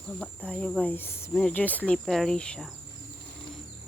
Baba tayo guys. Medyo slippery siya.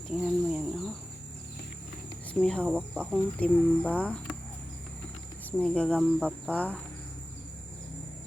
Tingnan mo yan, oh. Tapos may hawak pa akong timba. Tapos may gagamba pa.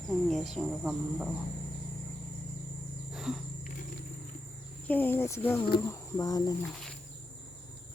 Yan guys, yung gagamba, oh. Okay, let's go. Bahala na.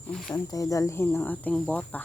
Kung saan tayo dalhin ng ating bota.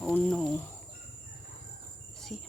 Oh no. See?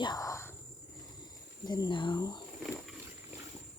Yeah. Then now,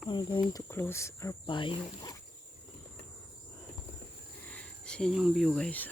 we're going to close our bio. See yung view guys.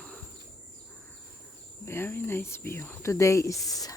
Very nice view. Today is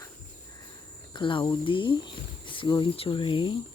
cloudy. It's going to rain.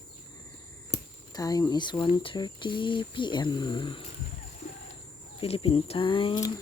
Time is 1.30 p.m. Philippine time.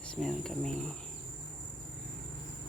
Tapos meron kaming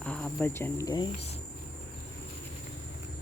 aba dyan guys.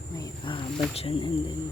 May aba dyan and then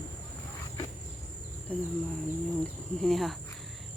ito naman yung hiniha,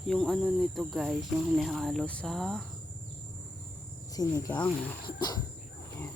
yung ano nito guys, yung hinihalo sa sinigang. Ayan.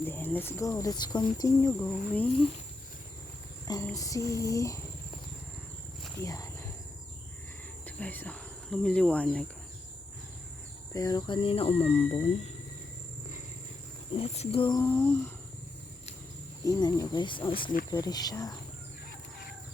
Then let's go. Let's continue going and see. Yan. Ito guys, oh, lumiliwanag. Pero kanina umambon. Let's go. Tingnan nyo guys. Oh, slippery siya.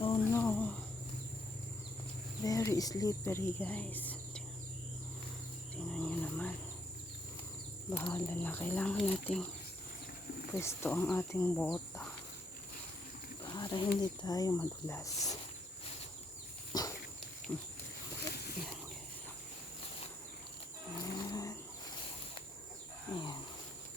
Oh no. Very slippery guys. Tingnan nyo naman. Bahala na. Kailangan nating pwesto ang ating bota. Para hindi tayo madulas.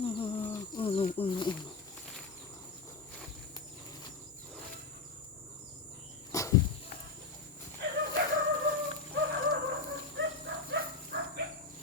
うんうんうんうんうん